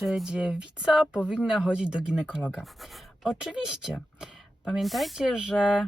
Czy dziewica powinna chodzić do ginekologa? Oczywiście. Pamiętajcie, że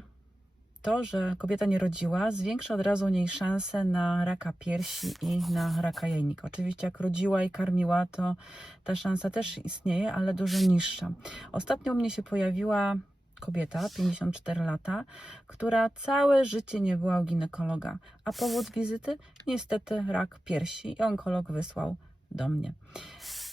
to, że kobieta nie rodziła, zwiększa od razu niej szanse na raka piersi i na raka jajnika. Oczywiście, jak rodziła i karmiła, to ta szansa też istnieje, ale dużo niższa. Ostatnio u mnie się pojawiła kobieta, 54 lata, która całe życie nie była u ginekologa, a powód wizyty niestety rak piersi i onkolog wysłał do mnie.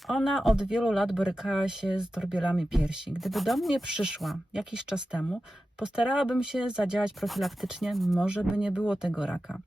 Ona od wielu lat borykała się z torbielami piersi. Gdyby do mnie przyszła jakiś czas temu, postarałabym się zadziałać profilaktycznie, może by nie było tego raka.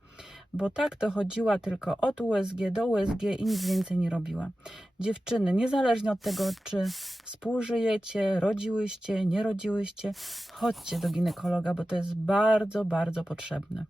Bo tak to chodziła tylko od USG do USG i nic więcej nie robiła. Dziewczyny, niezależnie od tego, czy współżyjecie, rodziłyście, nie rodziłyście, chodźcie do ginekologa, bo to jest bardzo, bardzo potrzebne.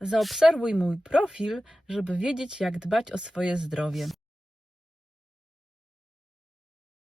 Zaobserwuj mój profil, żeby wiedzieć, jak dbać o swoje zdrowie.